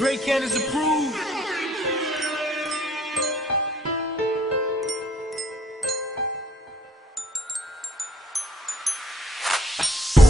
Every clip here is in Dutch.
Break is approved.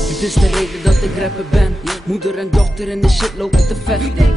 Het is de reden dat ik rapper ben. Moeder en dochter in de shit lopen te vechten.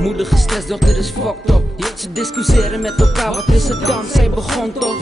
Moeder gestrest, dochter is fucked up. Ze discussiëren met elkaar, wat is het dan? Zij begon toch?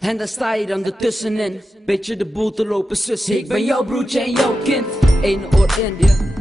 En daar sta je dan ertussenin. Beetje de boel te lopen, zus. Ik ben jouw broertje en jouw kind. Eén oor in,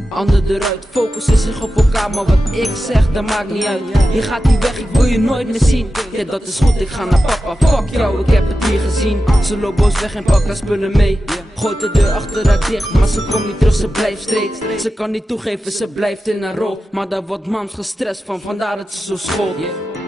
ander eruit. Focussen zich op elkaar, maar wat ik zeg, dat maakt niet uit. Je gaat niet weg, ik wil je nooit meer zien. Ja, dat is goed, ik ga naar papa. Fuck jou, ik heb het hier gezien. Ze loopt boos weg en pakt haar spullen mee. Gooit de deur achter haar dicht, maar ze komt niet terug, ze blijft streed. Ze kan niet toegeven, ze blijft in haar rol. Maar daar wordt mams gestrest van, vandaar dat ze zo schoot.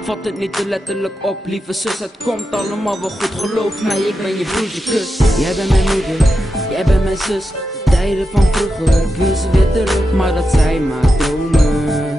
Vat het niet te letterlijk op, lieve zus, het komt allemaal wel goed, geloof mij, ik ben je broertje kus. Jij bent mijn moeder, jij bent mijn zus. Tijden van vroeger, ik wil ze weer terug, maar dat zijn maar dromen.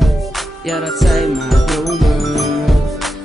Ja, dat zijn maar dromen.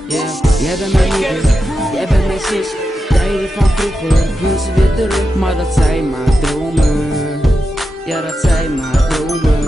Yeah. Jij bent mijn moeder, jij bent mijn zus. Tijden van vroeger, ik wil ze weer terug, maar dat zijn maar dromen. Ja, dat zijn maar dromen.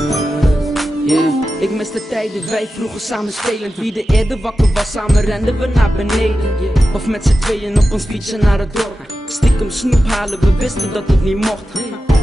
Yeah. Ik mis de tijden, wij vroeger samen spelend. Wie de eerder wakker was, samen renden we naar beneden. Of met z'n tweeën op ons fietsen naar het dorp. Stiekem snoep halen, we wisten dat het niet mocht.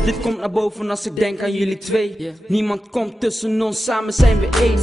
Dit komt naar boven als ik denk aan jullie twee. Niemand komt tussen ons, samen zijn we één.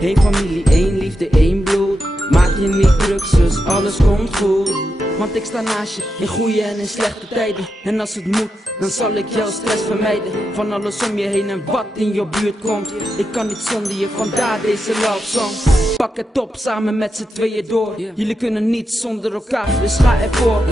Eén familie, één liefde, één bloed. Maak je niet druk, zus, alles komt goed. Want ik sta naast je in goede en in slechte tijden. En als het moet, dan zal ik jouw stress vermijden. Van alles om je heen en wat in je buurt komt. Ik kan niet zonder je, vandaar deze love song. Pak het op samen met z'n tweeën door. Jullie kunnen niet zonder elkaar, dus ga ervoor.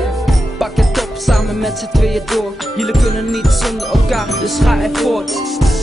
Pak het samen met z'n tweeën door. Jullie kunnen niet zonder elkaar, dus ga ervoor.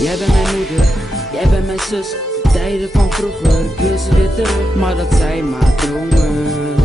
Jij bent mijn moeder, jij bent mijn zus. Tijden van vroeger, ik wil ze weer terug. Maar dat zijn maar dromen.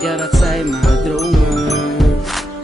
Ja, dat zijn maar dromen.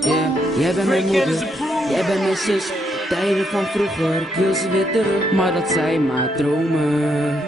Yeah. Jij bent mijn moeder, jij bent mijn zus. Tijden van vroeger, ik wil ze weer terug. Maar dat zijn maar dromen.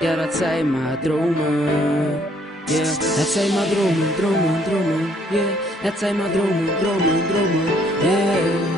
Ja, dat zijn maar dromen. Yeah. Het zijn maar dromen, dromen, dromen. Yeah. Het zijn maar dromen, dromen, dromen. Yeah.